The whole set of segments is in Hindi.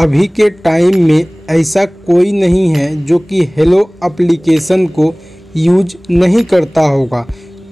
अभी के टाइम में ऐसा कोई नहीं है जो कि हेलो एप्लीकेशन को यूज़ नहीं करता होगा।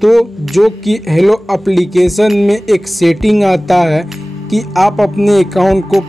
तो जो कि हेलो एप्लीकेशन में एक सेटिंग आता है कि आप अपने अकाउंट को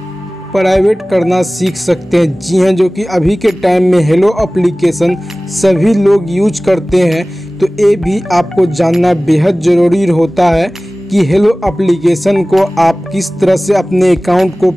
प्राइवेट करना सीख सकते हैं। जी हाँ जो कि अभी के टाइम में हेलो एप्लीकेशन सभी लोग यूज़ करते हैं तो ये भी आपको जानना बेहद ज़रूरी होता है कि हेलो एप्लीकेशन को आप किस तरह से अपने अकाउंट को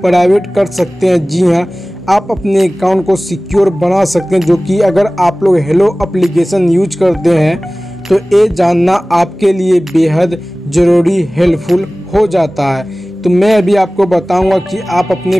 प्राइवेट कर सकते हैं। जी हाँ आप अपने अकाउंट को सिक्योर बना सकते हैं, जो कि अगर आप लोग हेलो अप्लीकेशन यूज़ करते हैं तो ये जानना आपके लिए बेहद ज़रूरी हेल्पफुल हो जाता है। तो मैं अभी आपको बताऊँगा कि आप अपने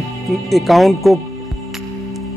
अकाउंट को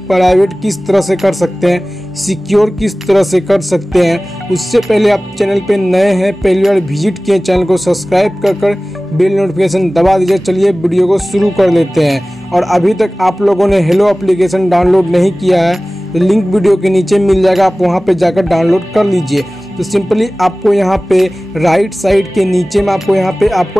प्राइवेट किस तरह से कर सकते हैं सिक्योर किस तरह से कर सकते हैं, उससे पहले आप चैनल पे नए हैं, पहली बार विज़िट किए चैनल को सब्सक्राइब कर कर बेल नोटिफिकेशन दबा दीजिए, चलिए वीडियो को शुरू कर लेते हैं। और अभी तक आप लोगों ने हेलो एप्लीकेशन डाउनलोड नहीं किया है तो लिंक वीडियो के नीचे मिल जाएगा, आप वहाँ पर जाकर डाउनलोड कर लीजिए। तो सिंपली आपको यहाँ पे राइट साइड के नीचे में आपको यहाँ पे आपको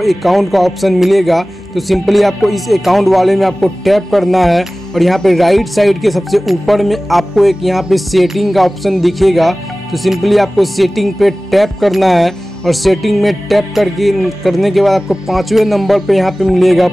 अकाउंट का ऑप्शन मिलेगा। तो सिंपली आपको इस अकाउंट वाले में आपको टैप करना है और यहाँ पे राइट साइड के सबसे ऊपर में आपको एक यहाँ पे सेटिंग का ऑप्शन दिखेगा। तो सिंपली आपको सेटिंग पे टैप करना है और सेटिंग में टैप करके, करने के बाद आपको पाँचवें नंबर पे यहाँ पे मिलेगा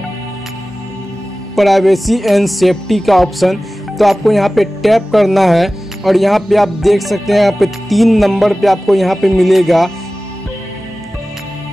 प्राइवेसी एंड सेफ्टी का ऑप्शन तो आपको यहाँ पे टैप करना है और यहाँ पे आप देख सकते हैं, यहाँ पे तीन नंबर पे आपको यहाँ पे मिलेगा।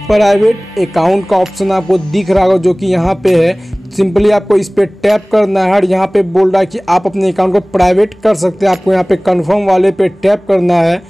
प्राइवेट अकाउंट का ऑप्शन आपको दिख रहा होगा जो कि यहाँ पे है। सिंपली आपको इस पर टैप करना है और यहाँ पे बोल रहा है कि आप अपने अकाउंट को प्राइवेट कर सकते हैं। आपको यहाँ पे कंफर्म वाले पे टैप करना है।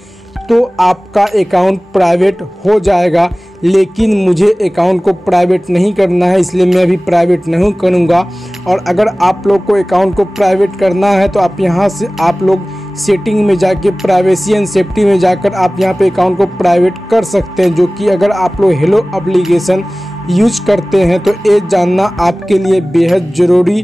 तो आपका अकाउंट प्राइवेट हो जाएगा, लेकिन मुझे अकाउंट को प्राइवेट नहीं करना है, इसलिए मैं अभी प्राइवेट नहीं करूँगा। और अगर आप लोग को अकाउंट को प्राइवेट करना है तो आप यहाँ से, आप लोग सेटिंग में जाके प्राइवेसी एंड सेफ्टी में जाकर आप यहाँ पे अकाउंट को प्राइवेट कर सकते हैं, जो कि अगर आप लोग हेलो अप्लीकेशन यूज़ करते हैं तो ये जानना आपके लिए बेहद ज़रूरी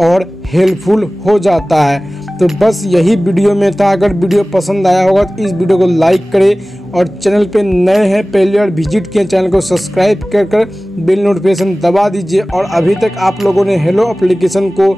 और हेल्पफुल हो जाता है। तो बस यही वीडियो में था। अगर वीडियो पसंद आया होगा तो इस वीडियो को लाइक करें और चैनल पे नए हैं, पहले और विज़िट किए चैनल को सब्सक्राइब कर कर बिल नोटिफिकेशन दबा दीजिए। और अभी तक आप लोगों ने हेलो अप्लीकेशन को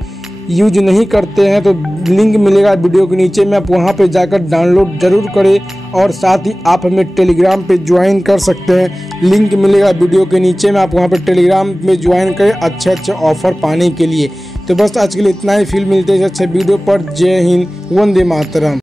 यूज़ नहीं करते हैं तो लिंक मिलेगा वीडियो के नीचे। में आप वहाँ पे जाकर डाउनलोड ज़रूर करें और साथ ही आप हमें टेलीग्राम पे ज्वाइन कर सकते हैं। लिंक मिलेगा वीडियो के नीचे। में आप वहाँ पे टेलीग्राम में ज्वाइन करें अच्छे अच्छे ऑफ़र पाने के लिए। तो बस आज के लिए इतना ही। फिर मिलते हैं अच्छे वीडियो पर। जय हिंद, वंदे मातरम।